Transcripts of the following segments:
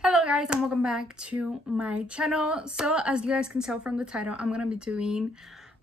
Hello guys and welcome back to my channel. So as you guys can tell from the title, I'm gonna be doing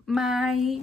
my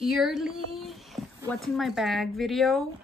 yearly what's in my bag video.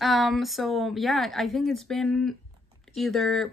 Um, so yeah, I think it's been either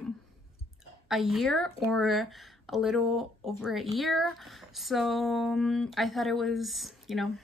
a year or a little over a year. So um, I thought it was, you know,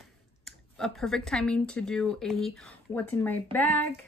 a perfect timing to do a what's in my bag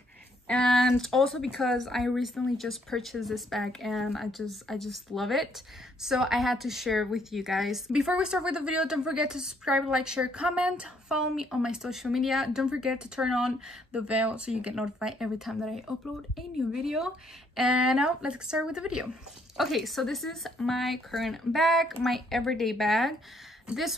and also because I recently just purchased this bag and I just I just love it. So I had to share with you guys. Before we start with the video don't forget to subscribe like share comment follow me on my social media. Don't forget to turn on the bell so you get notified every time that I upload a new video. And now let's start with the video. Okay so this is my current bag my everyday bag. This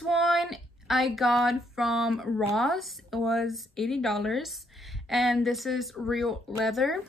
one I got from Ross. It was $80 and this is real leather.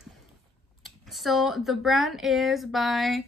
So the brand is by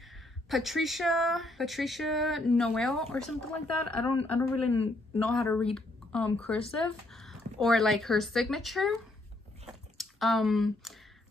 Patricia Patricia Noel or something like that. I don't I don't really know how to read um cursive or like her signature. Um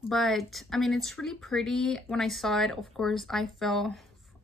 but I mean it's really pretty. When I saw it, of course, I fell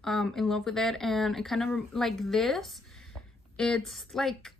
um in love with it and it kind of like this. It's like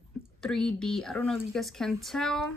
3D. I don't know if you guys can tell.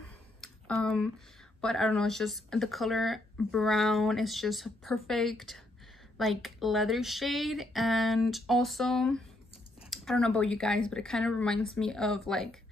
Um, but I don't know, it's just the color brown is just perfect like leather shade. And also I don't know about you guys but it kind of reminds me of like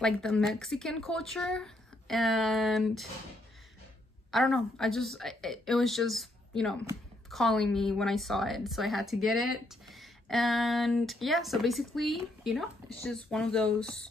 like the Mexican culture. And I don't know I just it, it was just you know calling me when I saw it so I had to get it. And yeah so basically you know it's just one of those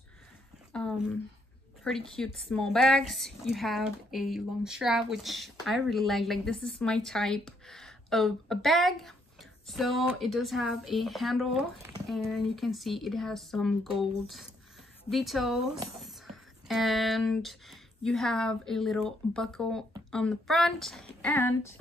um, pretty cute small bags. You have a long strap, which I really like. Like this is my type of a bag. So it does have a handle and you can see it has some gold details and you have a little buckle on the front and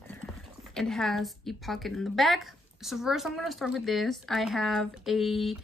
it has a pocket in the back. So first I'm going to start with this. I have a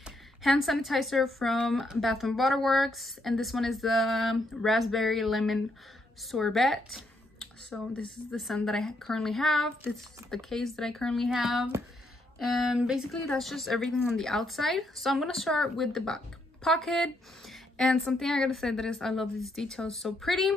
hand sanitizer from Bath and Works and this one is the raspberry lemon sorbet. So this is the scent that I currently have. This is the case that I currently have. And basically that's just everything on the outside. So I'm gonna start with the back pocket. And something I gotta say that is I love these details so pretty.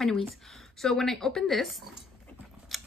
Anyways so when I open this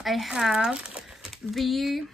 I have the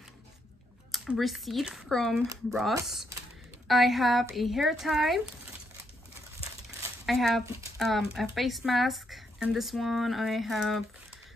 receipt from Ross. I have a hair tie. I have um, a face mask. And this one I have,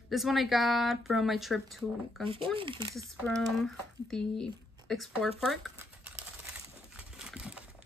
this one I got from my trip to Cancun. This is from the Xplor Park.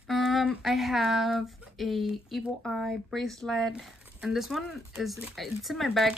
Um, I have a evil eye bracelet. And this one is, it's in my bag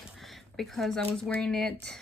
because I was wearing it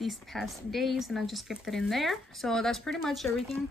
these past days and I just kept it in there. So that's pretty much everything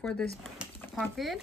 for this pocket.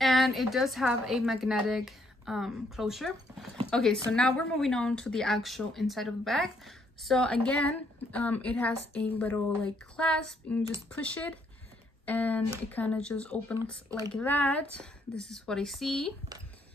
And it does have a magnetic um, closure. Okay, so now we're moving on to the actual inside of the bag. So again, um, it has a little like clasp. You just push it and it kind of just opens like that. This is what I see.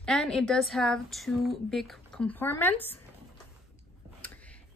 And it does have two big compartments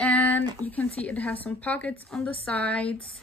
and you can see it has some pockets on the sides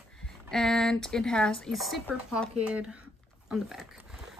and it has a zipper pocket on the back.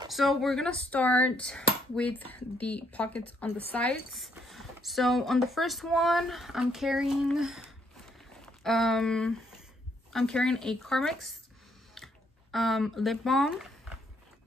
So we're gonna start with the pockets on the sides. So on the first one i'm carrying um i'm carrying a carmex um lip balm.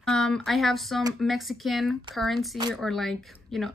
Um i have some mexican currency or like you know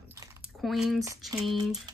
coins change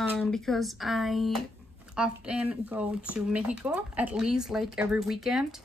um, because I often go to Mexico at least like every weekend.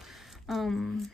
Um,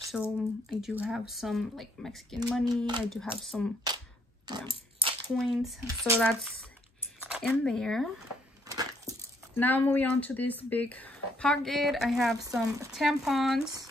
so I do have some like Mexican money. I do have some um, coins. So that's in there. Now moving on to this big pocket. I have some tampons.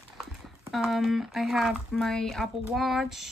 Um, I have my Apple Watch.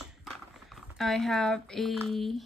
I have a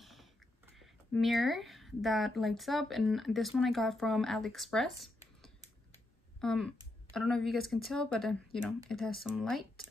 mirror that lights up and this one I got from AliExpress. Um, I don't know if you guys can tell, but uh, you know, it has some light.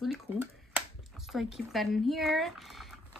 Really cool. So I keep that in here.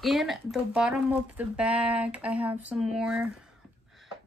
In the bottom of the bag, I have some more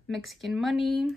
Mexican money.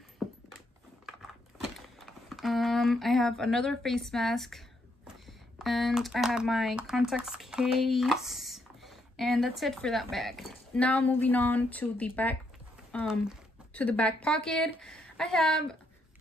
Um, I have another face mask and I have my contacts case and that's it for that bag. Now moving on to the back, um, to the back pocket. I have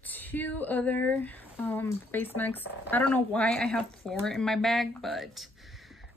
two other um, face masks. I don't know why I have four in my bag, but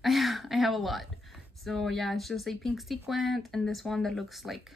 I, I have a lot. So yeah, it's just a pink sequin and this one that looks like,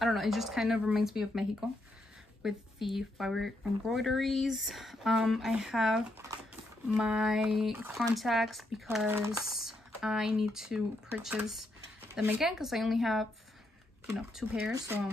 I don't know, it just kind of reminds me of Mexico with the flower embroideries. Um, I have my contacts because I need to purchase them again because I only have, you know, two pairs. So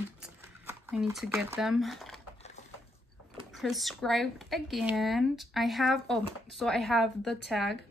I need to get them prescribed again. I have, oh, so I have the tag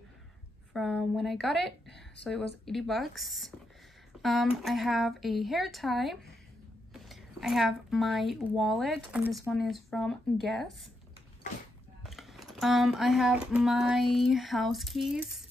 from when I got it. So it was 80 bucks. Um, I have a hair tie. I have my wallet and this one is from Guess. Um, I have my house keys.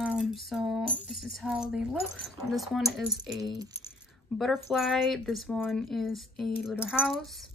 Um, so this is how they look. This one is a butterfly. This one is a little house.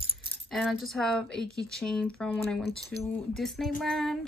And I just have a keychain from when I went to Disneyland.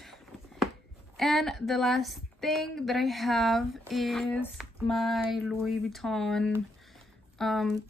And the last thing that I have is my Louis Vuitton um,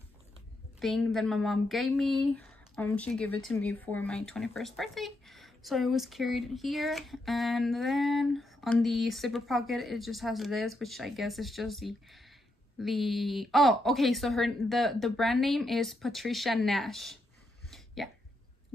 thing that my mom gave me. Um, she gave it to me for my 21st birthday so I always carried it here and then on the zipper pocket it just has this which I guess is just the the oh okay so her the the brand name is Patricia Nash. Yeah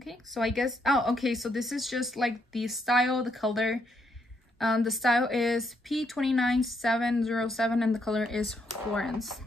okay so I guess oh okay so this is just like the style the color. Um the style is P29707 and the color is Florence.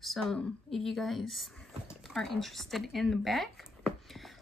So if you guys are interested in the bag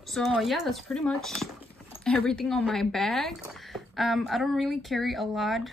so yeah that's pretty much everything on my bag um i don't really carry a lot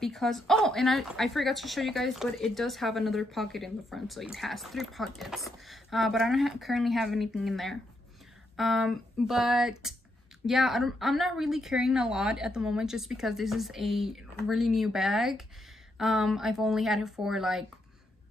because oh and i i forgot to show you guys but it does have another pocket in the front so it has three pockets. Uh but i don't ha currently have anything in there. Um but yeah I don't, i'm not really carrying a lot at the moment just because this is a really new bag. Um i've only had it for like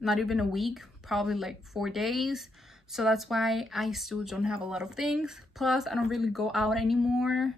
not even a week probably like four days. So that's why i still don't have a lot of things. Plus i don't really go out anymore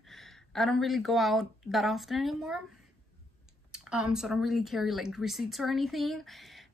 i don't really go out that often anymore. Um so i don't really carry like receipts or anything.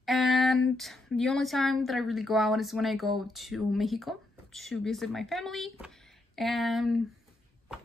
And the only time that i really go out is when i go to mexico to visit my family. And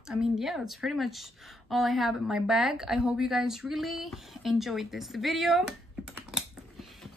i mean yeah that's pretty much all i have in my bag. I hope you guys really enjoyed this video.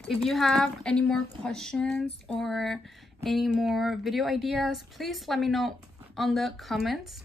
If you have any more questions or any more video ideas please let me know on the comments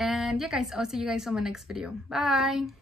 and yeah guys i'll see you guys on my next video. Bye